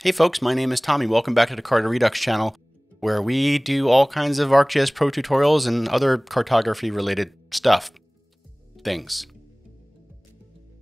Hey folks, my name is Tommy. Welcome back to the CartoRedux channel, where we do all kinds of ArcGIS Pro tutorials and other cartography related stuff. Things.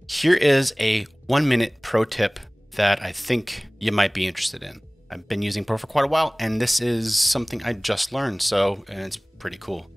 Here is a one minute pro tip that I think you might be interested in. I've been using Pro for quite a while, and this is something I just learned, so it's pretty cool.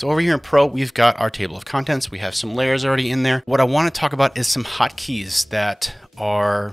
So over here in Pro, we've got our table of contents. We have some layers already in there. What I want to talk about is some hotkeys that are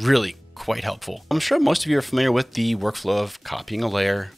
really quite helpful. I'm sure most of you are familiar with the workflow of copying a layer,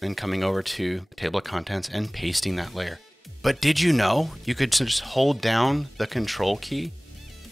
then coming over to the table of contents and pasting that layer. But did you know you could just hold down the control key,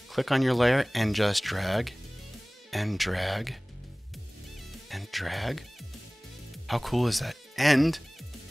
click on your layer and just drag and drag and drag? How cool is that? And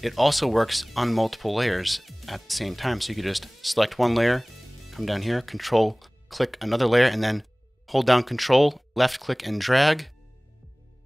it also works on multiple layers at the same time. So you could just select one layer, come down here, control, click another layer, and then hold down control, left click and drag.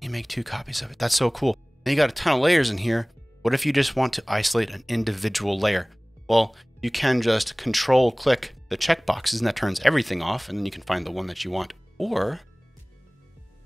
You make two copies of it. That's so cool. Then you got a ton of layers in here. What if you just want to isolate an individual layer? Well, you can just control click the checkboxes and that turns everything off and then you can find the one that you want. Or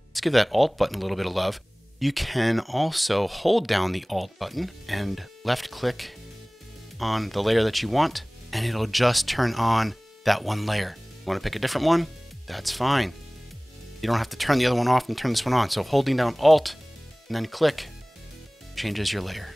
let's give that alt button a little bit of love. You can also hold down the alt button and left click on the layer that you want and it'll just turn on that one layer. Want to pick a different one? That's fine. You don't have to turn the other one off and turn this one on. So holding down Alt and then click changes your layer.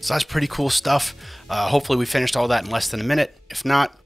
So that's pretty cool stuff. Uh, hopefully we finished all that in less than a minute. If not,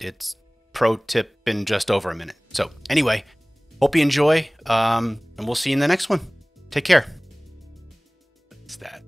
it's pro tip in just over a minute. So anyway, hope you enjoy, um, and we'll see you in the next one. Take care. What's that?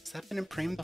Has that been in frame?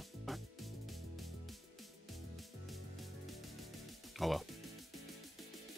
Oh well.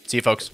See you, folks.